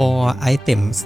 for items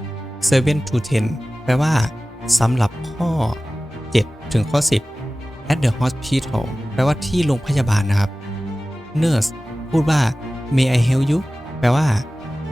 7 to 10 แปลว่าสำหรับข้อ 7 ถึงข้อ 10 at the hospital แปลว่าที่โรงพยาบาลนะครับ nurse พูดว่า may I help you แปลว่า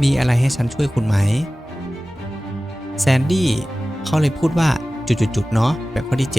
มีอะไรให้ฉันช่วยคุณไหม Sandy เขาเลยพูดว่าจุดๆๆเนาะแบบข้อที่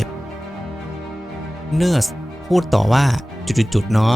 7 Nurse พูดต่อว่าจุดๆๆเนาะ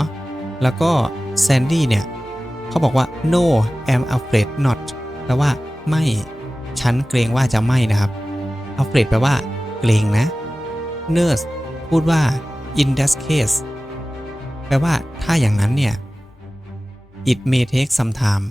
แล้วก็ Sandy เนี่ยเขาบอกว่า no I'm afraid not แปลว่า ไม่ฉันเกรงว่าจะไม่นะครับ afraid แปลว่า เกรงนะ Nurse พูดว่า in that case แปลว่า ถ้าอย่างนั้นเนี่ย it may take some time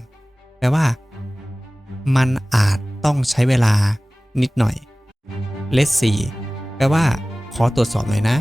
แปลว่า มันอาจต้องใช้เวลานิดหน่อย let's see แปลว่า ขอตรวจสอบหน่อยนะ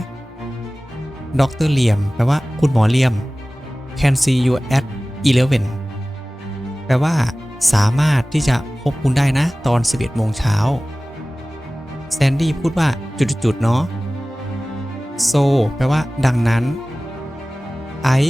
ดรเลียม แปลว่า คุณหมอเลียม can see you at 11 แปลว่า สามารถที่จะพบคุณได้นะตอน 11 โมงเช้าแซนดี้พูดว่าจุดๆเนาะ so แปลว่าดังนั้น I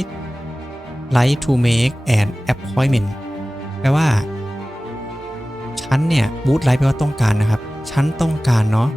like to make an appointment แปลว่า ฉันเนี่ยบูธไลท์แปลว่าต้องการนะครับ ฉันต้องการเนาะ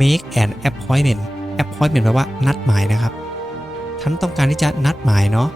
make an appointment appointment แปลว่านัดหมายนะครับ ฉันต้องการที่จะนัดหมายเนาะ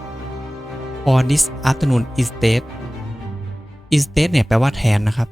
for this afternoon instead instead เนี่ยแปลว่าแทนนะครับ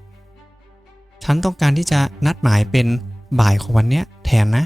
ฉันต้องการที่จะนัดหมายเป็นบ่ายของวันเนี้ยแทนนะ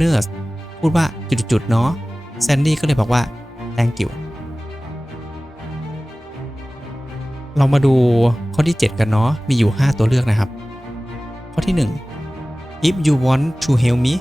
nurse พูดว่าจุดๆเนาะ Sandy ก็เลยบอกว่า thank you เรามาดูข้อที่ 7 กันเนาะ มีอยู่ 5 ตัวเลือกนะครับ ข้อที่ 1 if you want to help me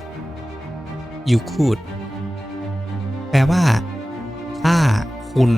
you could แปลว่า ถ้าคุณ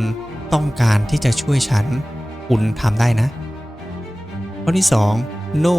ต้องการที่จะช่วยฉัน คุณทำได้นะ ข้อที่ 2 no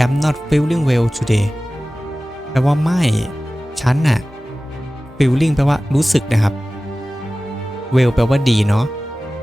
I'm not feeling well today แปลว่าไม่ ฉันน่ะ feeling แปลว่ารู้สึกนะครับ well แปลว่าดีเนาะ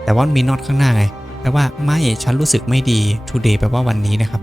แต่ว่ามี not ข้างหน้าไง แปลว่าไม่ ฉันรู้สึกไม่ดี today แปลว่าวันนี้นะครับ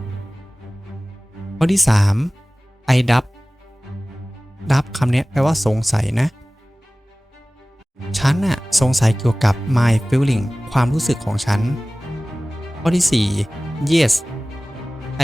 ข้อที่ 3 I doubt dub คำนี้แปลว่าสงสัยนะ ฉันน่ะสงสัยเกี่ยวกับ my feeling ความรู้สึกของฉัน ข้อที่ 4 yes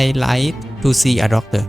I like to see a doctor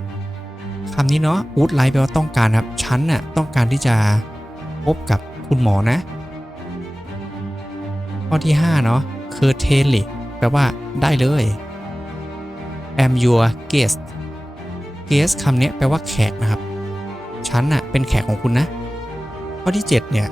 คำนี้เนาะ would like แปลว่าต้องการครับ ฉันน่ะต้องการที่จะพบกับคุณหมอนะ ข้อที่ 5 เนาะ certainly แปลว่าได้เลย am your guest guest คำนี้แปลว่าแขกนะครับ ฉันน่ะเป็นแขกของคุณนะ ข้อที่ 7 เนี่ย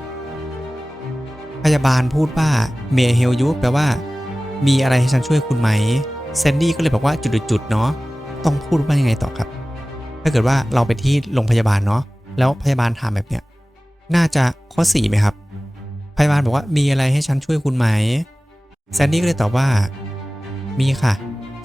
พยาบาลพูดว่า may help you แปลว่า มีอะไรให้ฉันช่วยคุณไหมแซนดี้ก็เลยบอกว่าจุดๆเนาะต้องพูดว่ายังไงต่อครับ ถ้าเกิดว่าเราไปที่โรงพยาบาลเนาะแล้วพยาบาลถามแบบเนี้ยน่าจะข้อ4ไหมครับ พยาบาลบอกว่ามีอะไรให้ฉันช่วยคุณไหมแซนดี้ก็เลยตอบว่า มีค่ะ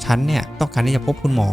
ฉันเนี่ยต้องการที่จะพบคุณหมอ